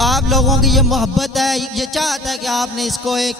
आप लोगों की ये मोहब्बत है ये चाहता है कि आपने इसको एक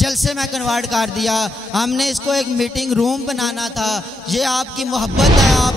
जलसे में कन्वर्ट कर दिया। हमने इसको एक मीटिंग रूम बनाना था। ये आपकी मोहब्बत है आप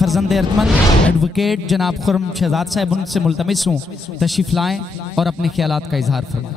फर्जंद अर्दमंद एडवोकेट जनाब खुरम शहजाद साहब उनसे मुलतमस हूँ। तशरीफ़ लाएँ और अपने ख्याल का इजहार फरमाएँ।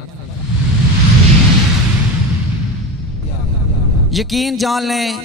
यकीन जान लें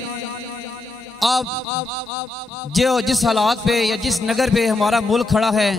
अब जो जिस हालात पे या जिस नगर पे हमारा मुल्क खड़ा है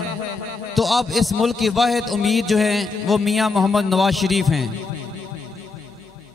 तो अब इस मुल्क की वाद उम्मीद जो है, वो मियाँ मोहम्मद नवाज़ शरीफ हैं।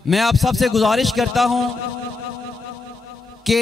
मैं आप सबसे गुजारिश करता हूँ कि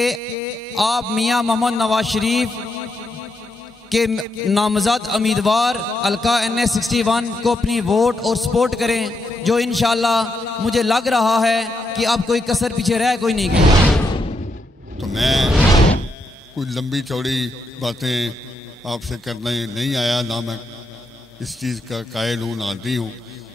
आप मियाँ मोहम्मद नवाज़ शरीफ के नामजद उम्मीदवार Alka N S sixty one को अपनी वोट और सपोर्ट करें, जो इन मुझे लग रहा है कि अब कोई कसर पीछे रह कोई नहीं गई तो मैं कोई लंबी चौड़ी बातें आपसे करने नहीं आया, ना मैं इस चीज़ का कायल हूँ नादी हूँ,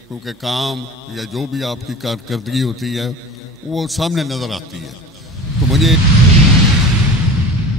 क्योंकि काम या जो भी आपकी कारकर्दगी होती है, वो सामने नज़र आती है। तो मुझे